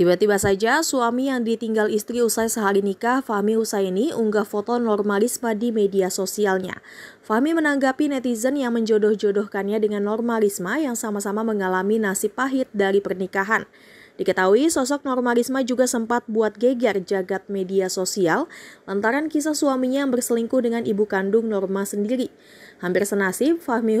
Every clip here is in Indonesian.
Tiba-tiba saja suami yang ditinggal istri usai sehari nikah, Fahmi Husaini, unggah foto normalisme di media sosialnya. Fahmi menanggapi netizen yang menjodoh-jodohkannya dengan normalisme yang sama-sama mengalami nasib pahit dari pernikahan. Diketahui sosok normalisme juga sempat buat geger jagat media sosial lantaran kisah suaminya yang berselingkuh dengan ibu kandung Norma sendiri. Hampir senasib, Fahmi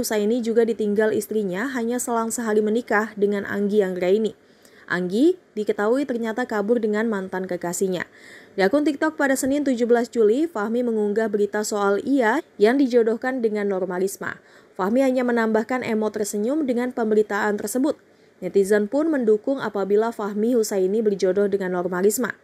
Husaini juga ditinggal istrinya hanya selang sehari menikah dengan Anggi Anggraini. Anggi diketahui ternyata kabur dengan mantan kekasihnya. Di akun TikTok pada Senin 17 Juli, Fahmi mengunggah berita soal ia yang dijodohkan dengan normalisme. Fahmi hanya menambahkan emot tersenyum dengan pemberitaan tersebut. Netizen pun mendukung apabila Fahmi Husaini berjodoh dengan normalisme.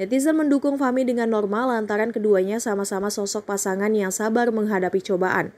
Netizen mendukung Fahmi dengan normal lantaran keduanya sama-sama sosok pasangan yang sabar menghadapi cobaan.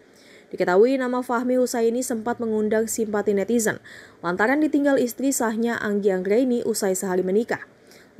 Diketahui nama Fahmi Husaini sempat mengundang simpati netizen lantaran ditinggal istri sahnya Anggi Anggraini usai sehari menikah.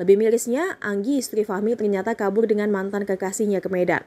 Lebih mirisnya, Anggi istri Fahmi ternyata kabur dengan mantan kekasihnya ke Medan.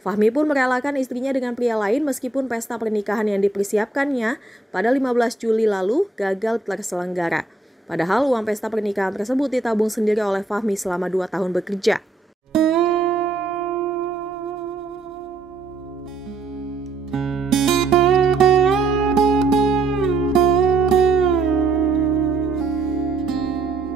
Fahmi pun merelakan istrinya dengan pria lain meskipun pesta pernikahan yang dipersiapkannya pada 15 Juli lalu gagal terselenggara. Padahal uang pesta pernikahan tersebut ditabung sendiri oleh Fahmi selama dua tahun bekerja.